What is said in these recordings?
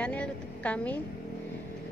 channel YouTube kami.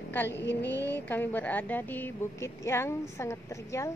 Kali ini kami berada di bukit yang sangat terjal.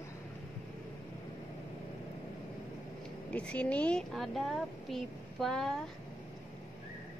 Di sini ada pipa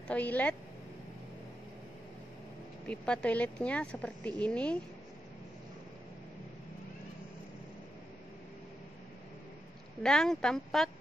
toilet. Pipa toiletnya seperti ini. Dan tampak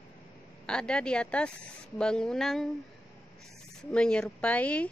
ada di atas bangunan menyerupai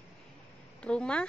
rumah.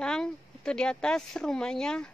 Yang itu di atas rumahnya.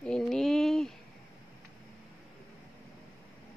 Ini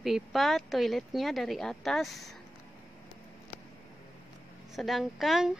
pipa toiletnya dari atas. Sedangkan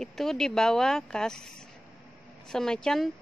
itu di bawah kas semacam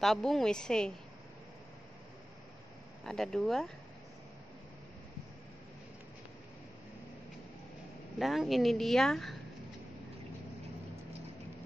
tabung WC ada dua dan ini dia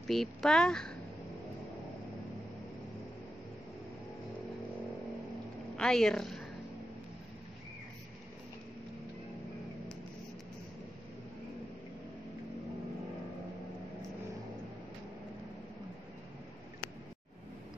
pipa. Air.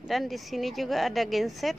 Dan di sini juga ada genset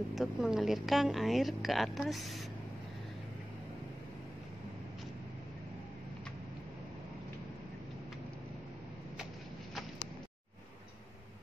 untuk mengalirkan air ke atas.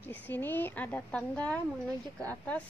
Di sini ada tangga menuju ke atas.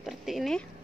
Seperti ini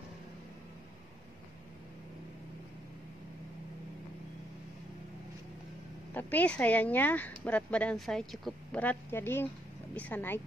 tapi sayangnya berat badan saya cukup berat jadi bisa naik.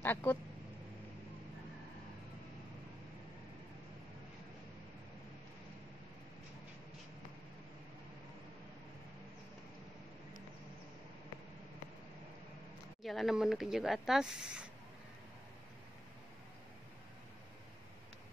Takut. Jalanan menuju ke atas.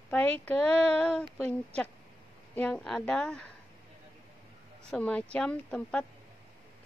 Sampai ke puncak yang ada semacam tempat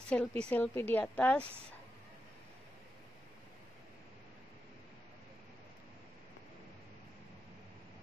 selfie-selfie di atas.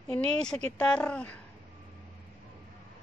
Ini sekitar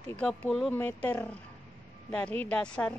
30 meter dari dasar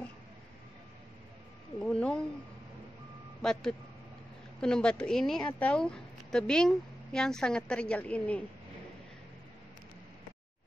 gunung batu gunung batu ini atau tebing yang sangat terjal ini.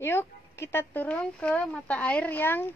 Yuk kita turun ke mata air yang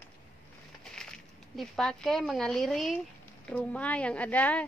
dipakai mengaliri rumah yang ada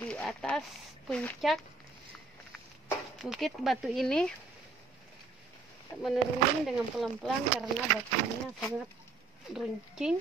di atas puncak bukit batu ini. Menuruni dengan pelan-pelan karena batunya sangat runcing.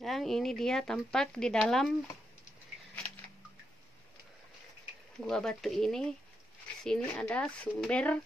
Dan ini dia tampak di dalam gua batu ini. Sini ada sumber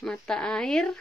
mata air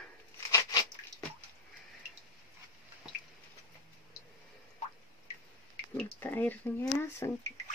mata airnya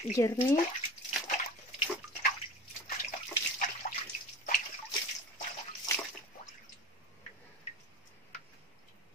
jernih.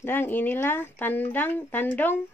Dan inilah tandang tandong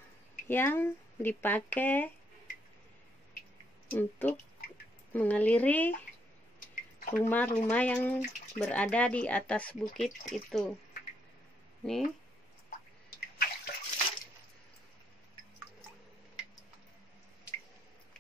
yang dipakai untuk mengaliri rumah-rumah yang berada di atas bukit itu. Nih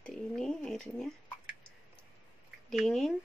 seperti ini airnya. Dingin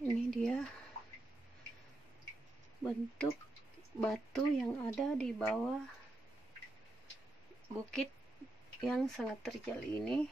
ini dia bentuk batu yang ada di bawah bukit yang sangat terjal ini.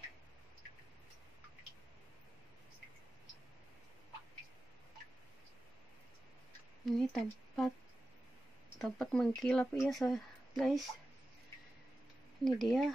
Ini tampak tampak mengkilap ya guys. Ini dia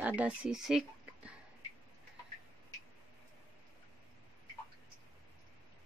ada sisik.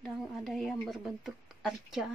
Dan ada yang berbentuk arca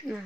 Ini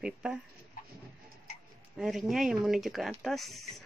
pipa airnya yang menuju ke atas.